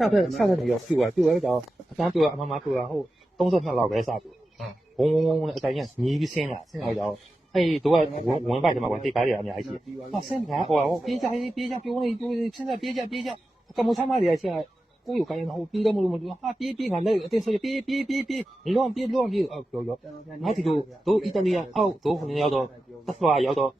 上次上次比较秀啊，对我来讲，咱对我妈妈说啊，后东侧上老白啥子，嗯，嗡嗡嗡嗡的，再见，你一声啊，声来讲，哎，都我我我们外头嘛，我这家里人家一起，那声来，我我别家别家别我那都现在别家别家，干么他妈的现在。ကိုယ်ကလည်းဟိုပြီးတော့မလို့မလို့ဟာပြီးပြီးငါလည်းအတင်းဆိုပြီးပြီးပြီးပြီးလွန်ပြီးလွန်ပြီးအော်ပြောရောနောက်ဒီတို့တို့အီတလီယာအောက်တို့ခဏရောက်တော့သက်စွာရောက်တော့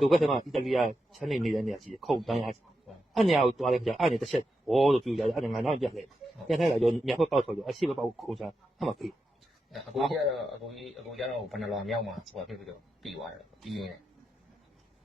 တို့ကတည်းကအီတလီယာချမ်းနေနေတဲ့နေရာရှိခုံတန်းရရှိ အဲ့နေရာကိုတွားလိုက်ကြအဲ့နေတစ်ချက်ဘောလို့ပြူကြတယ်အဲ့ငါနောက်ပြက်လေပြက်ထိုက်လာရောညဘက်ပေါက်ထွက်ရောအရှိဘက်ပေါက်ခုံချအမှဖေးအကိုကြီးကတော့အကိုကြီးအကိုကျတော့ဘယ်နှလွာမြောက်မှာဟိုဖြစ်ပြီးတော့ပြီးသွားတယ်ပြီးရင်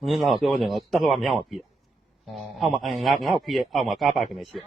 နင်းလာပြောနေတော့တက်လွားမြောက်မှာပြီးဟောအောက်မှာငါငါ့ကိုပြီးရဲ့အောက်မှာကားပါခင်နေရှိဩ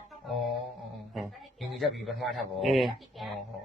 ဩညီကြီးတက်ပြီးပထမထပ်ပေါ့အေးဟောဟော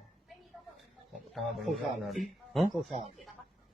တော့ဘယ်လိုလဲခုတ်စား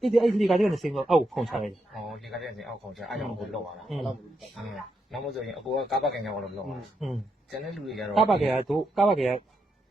အဲ့ဒီအဲ့ဒီကတည်းကနေစင်တော့အောက်ခုံချလိုက်ဟောဒီကတည်းကအောက်ခေါင်ချအားကြောင့်ကိုလောက်ပါလားอืมလောက်အင်း နောက်မှဆိုရင်အကိုကကားပတ်ကန်ကြောင်လို့လောက်ပါอืมကျန်တဲ့လူတွေကျတော့ကားပါကတို့ကားပါက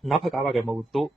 နောက်ဖက်ကားပါကမဟုတ်တို့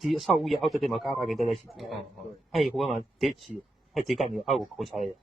ဒီအဆောက်အဦရဲ့အောက်တက်မှာကားပါကတက်လက်ရှိတယ်ဟုတ်ဟုတ်အဲ့ဒီဟိုဘက်မှာဒစ်ချီအဲ့ဒီကနေအောက်ကိုခုံချလိုက်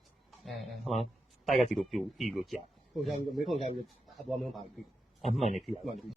အင်းအင်းဟိုမှာတိုက်ကတီလိုပြူအီလိုကြာခုတ်စားပြီးမေးခုတ်စားပြီးအပေါ်မှာပါပြီအမှန်နေဖြစ်လာမှန်ပြီ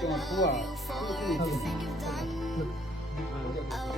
ကျွန်တော်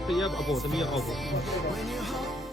ကတရားအပေါ်သမီးအောက်ကို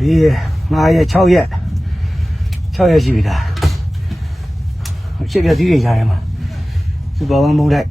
၄ရက်၅ရက်6ရက်6ရက်ရှိပြီလားရှစ်ပြည့်စည်တွေကြားထဲမှာစူပါဝမ်မုံတိုက်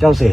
ကြောက်စဲ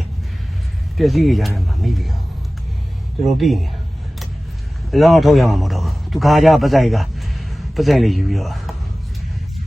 ပြည့်စည်တွေကြားထဲမှာမိပြီတော်တော်ပြီးနေအလောင်းထုတ်ရမှာမဟုတ်တော့ဘူးသူခါကြပတ်ဆိုင်ကပတ်ဆိုင်လေးယူပြီးတော့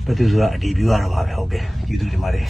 ဘယ်သူဆိုတာအတီးပြရတော့ပါပဲဟုတ်ကဲ့ယူသူဒီမှာလေ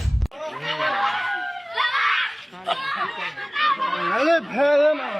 ငါလည်းဖယ်ရမှာ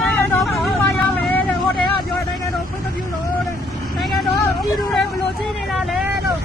နိုင်ငံတော်ပြည်သူပါရမယ်တဲ့ဟိုတယ်ကပြောနိုင်ငံတော်ခွင့်ပြုလို့တဲ့နိုင်ငံတော်ပြည်သူတွေဘယ်လိုကြည့်နေတာလဲလို့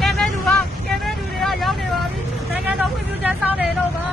ကဲမဲလူကကဲမဲလူတွေကရောက်နေပါပြီနိုင်ငံတော်ခွင့်ပြုချက်စောင့် နေလို့ပါ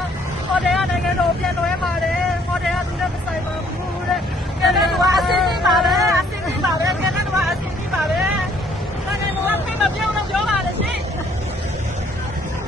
ဟိုတယ်ကနိုင်ငံတော်ပြန်လွှဲပါတယ်ဟိုတယ်ကသူနဲ့မဆိုင်ပါဘူးတဲ့ကဲမဲလူကအစင်းကြီးပါပဲအစင်းကြီးပါပဲကဲမဲလူကအစင်းကြီးပါပဲနိုင်ငံတော်ကပြင်မပြောင်းလို့ပြောပါလေရှင်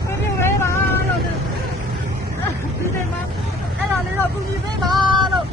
ခွင့်ပြုပေးပါလို့ဒီနေ့မှာအဲ့ဒါလေးတော့ကူညီပေးပါလို့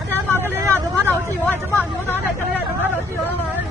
အတန်းပါကလေးကတပတ်တော်ရှိသွားကျမမျိုးသားနဲ့ကလေးကတပတ်တော်ရှိသွားပါလေ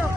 လို့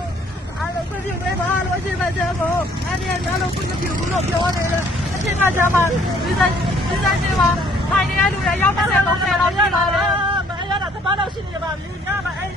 အားလုံးပြည့်ပေးပါလို့အရှင်မကျမ်းကိုအဲ့ဒီအားလုံးပြည့်ပြည့်ဘူးလို့ပြောနေတယ် အရှင်မကျမ်းမှာဒီတိုင်းဒီတိုင်းဒီမှာခိုင်နေတဲ့လူတွေရောက်တဲ့လုံးတွေတော့ရပါလားမအဲ့ရတာတပတ်တော်ရှိနေပါပြီညမှာအဲ့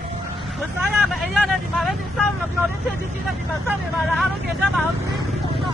မစားရမအဲ့ရတဲ့ဒီမှာလည်းစောင့်လို့ပြောတဲ့ချက်ချင်းချင်းနဲ့ဒီမှာစောင့်နေပါလားအားလုံးကြကြပါဦး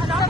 အနောက်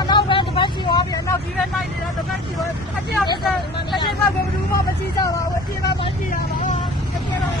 အနောက်ပဲတပတ်ရှိသွားပြီအနောက်ကြီးပဲနိုင်နေတာတပတ်ရှိသွားအကျအကျအကျမကဘူးမမရှိကြပါဘူးအကျမမရှိရပါဘူးအကျတော့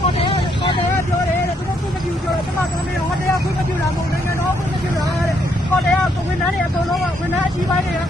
ဟိုတယ်ဟိုတယ်ပြောတယ်သူတို့ခုမပြူပြောတယ်ကျမကလည်းဟိုတယ်ခုမပြူတာမဟုတ်နိုင်ငံတော်ခုမပြူတာတဲ့ဟိုတယ်က ဝန်ထမ်းတွေအကုန်လုံးကဝန်ထမ်းအကြီးပိုင်းတွေက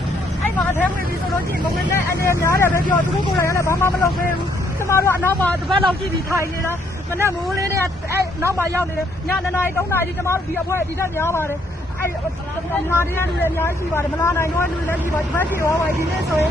အဲ့မှာအထဲဝင်ပြီးဆိုလို့ရှိရင်မဝင်တဲ့အနေများတယ်ပဲပြောသူတို့ကိုယ်လည်းလည်းဘာမှမလုပ်ပေးဘူးကျမတို့အနောက်မှာတစ်ပတ်လောက်ကြည့်ပြီးထိုင်နေတာမနေ့မိုးလေးတွေကအဲ့နောက်မှာရောက်နေတယ်ည2နာရီ3နာရီကျမတို့ဒီအဖွဲဒီတက်များပါတယ်အဲ့မလာတဲ့လူတွေအများကြီးရှိပါတယ်မလာနိုင်တော့လူတွေလည်းဒီပါဒီဘက်ရှိတော့ပါဒီနေ့ဆိုရင်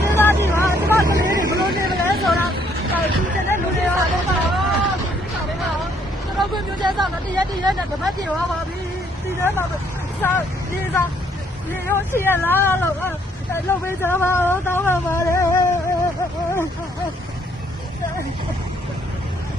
စဉ်းစားကြည့်ပါကျမကလေးတွေဘယ်လိုနေမလဲဆိုတာဒီတဲ့လူတွေကလည်းပါတော့ကိုမျိုးကျစားမတရက်တရက်နဲ့တပတ်ပြေသွားပါပြီဒီထဲမှာ စားရေးစားရေရောရှိရလားလို့လုပ်ပေးကြပါဦးတောင်းပါပါတယ်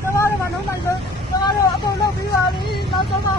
ကျမတို့ကလုံးလိုက်ဆိုကျမတို့အကုန်လုပ်ပြီးပါပြီနောက်ဆုံးမှ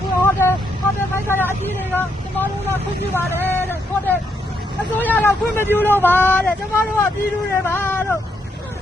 ဟိုတယ်ဟိုတယ်မိုက်ကြတဲ့အကြီးတွေကကျမတို့ကခွင့်ပြုပါတယ်တဲ့ဟိုတယ်အစိုးရကခွင့်မပြုလို့ပါတဲ့ကျမတို့ကပြည်သူတွေပါလို့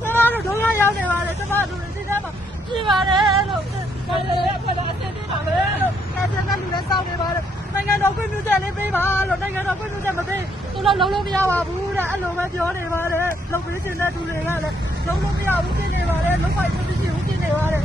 ကျမတို့ဒုက္ခရောက်နေပါတယ်ကျမတို့ဒီထဲမှာပြည်ပါတယ်လို့ကိုယ်လည်းအဲ့ဒါအစ်စ်ပါပဲလို့အဲ့ဒါကလူလည်းစောင့်နေပါတယ် နိုင်ငံတော်ခွင့်ပြုချက်လေးပေးပါလို့နိုင်ငံတော်ခွင့်ပြုချက်မပေးသူတို့လုံးလုံးမရပါဘူးတဲ့အဲ့လိုပဲပြောနေပါတယ်လုပ်ပေးခြင်းတဲ့သူတွေကလည်းလုံးလုံးမရဘူးဖြစ်နေပါတယ်လုံးပိုက်ဖြစ်ဖြစ်ဖြစ်နေပါတယ်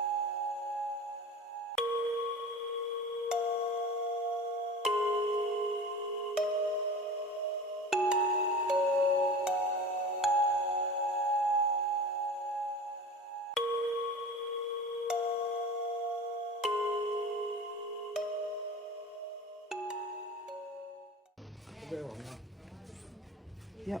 ရော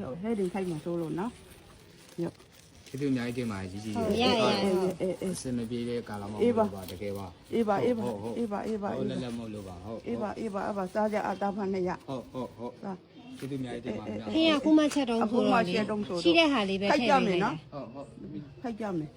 ရောဟဲ့ဒီခိုက်မှာဆိုလို့နော်ကျေးဇူးအများကြီးတင်ပါတယ်ကြီးကြီးဟုတ်ရရရ အေးအေးအေးအစင်မပြေတဲ့ကာလမှာအေးပါပါတကယ်ပါအေးပါအေးပါဟုတ်ဟုတ်အေးပါအေးပါဟုတ်လက်လက်မဟုတ်လို့ပါဟုတ်အေးပါအေးပါအပါစားကြအတားဖတ်နဲ့ရဟုတ်ဟုတ်ဟုတ်စားကျေးဇူးအများကြီးတင်ပါတယ်။ဟင်းကခုမှချက်တော့ဆိုတော့လေရှိတဲ့ဟာလေးပဲထည့်ပေးလိုက်တာဟုတ်ဟုတ်ခိုက်ကြမယ်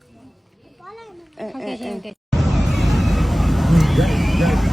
အဲ။ဟုတ်အဲကဲ့ရှင် အဲ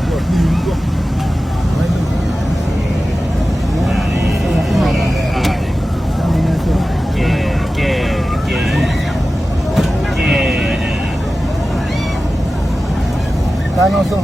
ဟုတ်ကဲ့ ကဲကဲကဲက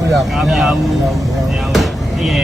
ဲ တိုင်းတော့ဆုံးလို့ရအားမရဘူးမရဘူးကဲ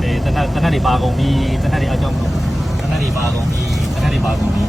အဲတနက်တနက်တွေပါကုန်ပြီတနက်တွေအကြောင်းမလို့တနက်တွေပါကုန်ပြီတနက်တွေပါကုန်ပြီ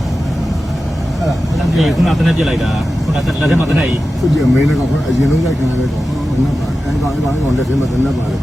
အဲ့ဒါဒီခုနတနက်ပြစ်လိုက်တာခုနလက်ထဲမှာတနက်ကြီးသူကြည့်မင်းလည်းကတော့အရင်လုံးရိုက်ခံရတဲ့ကောင်ဟောနတ်ပါအဲကောင်အဲကောင်လက်ထဲမှာနတ်ပါလေ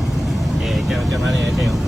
အဲကျောင်းကျောင်းသားလေးအဲကျောင်း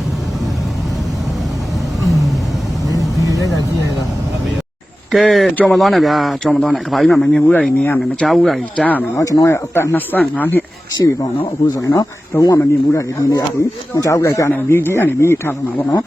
ဒီရိုက်တာကြည့်ရတာ ကဲကြော်မသွားနဲ့ဗျာကြော်မသွားနဲ့ကဘာကြီးမှမမြင်ဘူးတာတွေမြင်ရမယ်မကြားဘူးတာတွေကြားရမယ်နော်ကျွန်တော်ရဲ့အသက်25နှစ်ရှိပြီပေါ့နော်အခုဆိုရင်နော်လုံးဝမမြင်ဘူးတာတွေဒီနေ့အပြင်မကြားဘူးတာကြားနေမီဒီယာနဲ့မီဒီထားပါမှာပေါ့နော်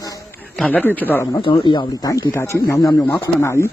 ဒါလက်တွေ့ဖြစ်သွားတာပေါ့နော်ကျွန်တော်တို့ AR လေးတိုင်း data ချင်းညောင်းညောင်းမျိုးမှာ9နာရီ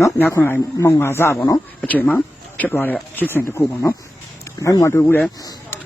နော်ည9နာရီမောင်ငါစပေါ့နော်အချိန်မှာဖြစ်သွားတဲ့ဖြစ်စဉ်တစ်ခုပေါ့နော်ဘယ်မှာတွေ့ဘူးလဲ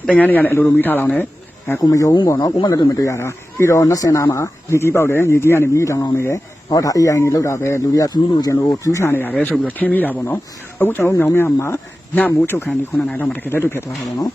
တင်ငန်းတွေကလည်းအလိုလိုမီးထားလောင်းတယ် အဲကိုမယုံဘူးပေါ့နော်ကိုမလည်းတွေ့မတွေ့ရတာပြီးတော့နှစ်စင်နာမှာမြေကြီးပေါက်တယ်မြေကြီးကနေမြေကြီးတောင်လောင်နေတယ်ဟောဒါ AI နေလောက်တာပဲလူတွေကဖြူးလို့ခြင်းလို့ဖြူးချနေရတယ်ဆိုပြီးတော့ထင်မိတာပေါ့နော်အခုကျွန်တော်တို့မြောင်မြမှာညမိုးချုပ်ခံဒီ9နာရီတော့မှတကယ်လက်တွေ့ဖြစ်သွားတာပေါ့နော်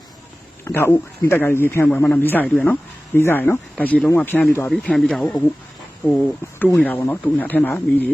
ဒါဥဒီတက်ကရေဖြန်းပွဲမှာနော်မိစားရတွေ့ရနော်မိစားရနော်ဒါကြီးလုံးဝဖြန်းပြီးသွားပြီဖြန်းပြီးတာကိုအခုဟိုတူးနေတာပေါ့နော်တူးနေအထက်မှာမိတွေ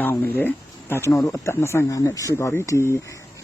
လောင်နေတယ်ဒါကျွန်တော်တို့အသက်25နှစ်ရှိသွားပြီဒီ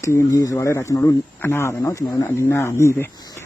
ဒီမြေဆိုတာလဲဒါကျွန်တော်တို့အနာပဲเนาะကျွန်တော်တို့အလင်းနာမြေပဲ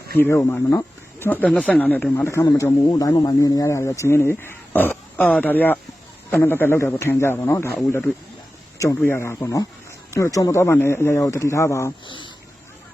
ဖြေပဲဟိုမှာเนาะ ကျွန်တော်25နှစ်အတွင်းမှာတစ်ခါမှမကြုံဘူးတိုင်းပေါ်မှာမြင်နေရတဲ့ရချင်းနေအာဒါတွေကတမန်တက်လောက်တယ်ကိုထင်ကြပါတော့ဒါအူလက်တွေ့ကြုံတွေ့ရတာပေါ့နော်အဲ့တော့ကြုံမတော့ပါနဲ့အရာရာကိုတတိထားပါ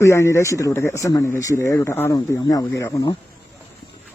ဥယျာဉ်နေလည်းရှိတယ်လို့တကယ်အဆက်မှန်နေလည်းရှိတယ်လို့ဒါအားလုံးသိအောင်မျှဝေခဲ့တာပေါ့နော်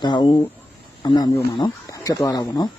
ဒါအူအမနာမျိုးမှာနော်ဖြစ်သွားတာပေါ့နော်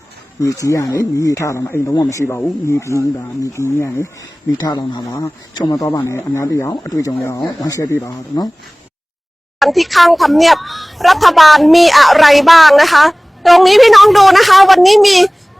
မြေကြီးကနေမြေထားတော့အိမ်တော့မရှိပါဘူးမြေကြီးပါမြေကြီးကနေမြေထားတော့တာပါကြုံမတော့ပါနဲ့အများသိအောင်အတွေ့အကြုံရအောင်ဝမ်းရှယ်ပေးပါတော့နော် ที่ข้างทำเนียบรัฐบาลมีอะไรบ้างนะคะ ตรงนี้พี่น้องดูนะคะ วันนี้มี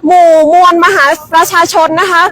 หมู่มวลมหาประชาชนนะคะ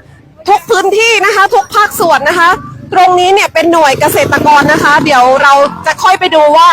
ทุกพื้นที่นะคะ ทุกภาคส่วนนะคะ ตรงนี้เนี่ยเป็นหน่วยเกษตรกรนะคะ เดี๋ยวเราจะค่อยไปดูว่า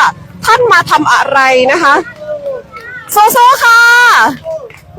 ท่านมาทำอะไรนะคะโซโซค่ะ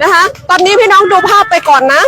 นะคะ ตอนนี้พี่น้องดูภาพไปก่อนนะ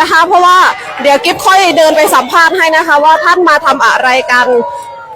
นะคะ เพราะว่าเดี๋ยวกิฟค่อยเดินไปสัมภาษณ์ให้นะคะ ว่าท่านมาทำอะไรกัน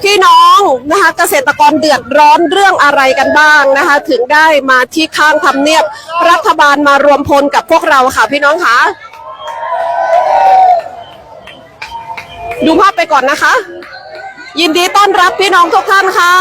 พี่น้องนะคะเกษตรกรเดือดร้อนเรื่องอะไรกันบ้างนะคะ ถึงได้มาที่ข้างทำเนียบรัฐบาลมารวมพลกับพวกเราค่ะพี่น้องคะดูภาพไปก่อนนะคะ ยินดีต้อนรับพี่น้องทุกท่านค่ะ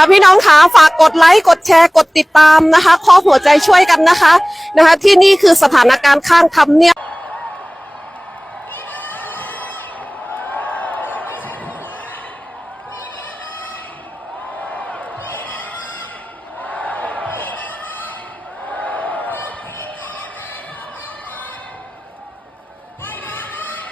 นะคะพี่น้องคะฝากกดไลค์กดแชร์กดติดตามนะคะข้อหัวใจช่วยกันนะคะนะคะ ที่นี่คือสถานการณ์ข้างทำเนียบ